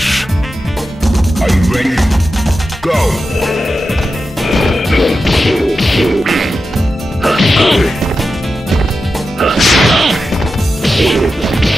trash! Are you ready? Go.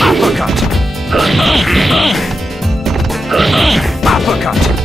Uppercut! Uppercut!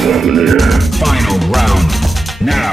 Final round. Now.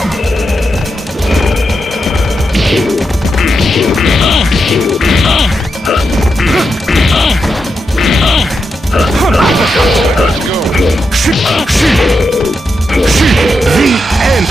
The end!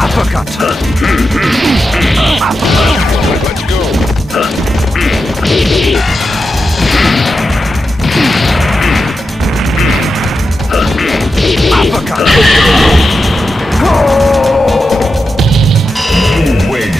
Uppercut! Win.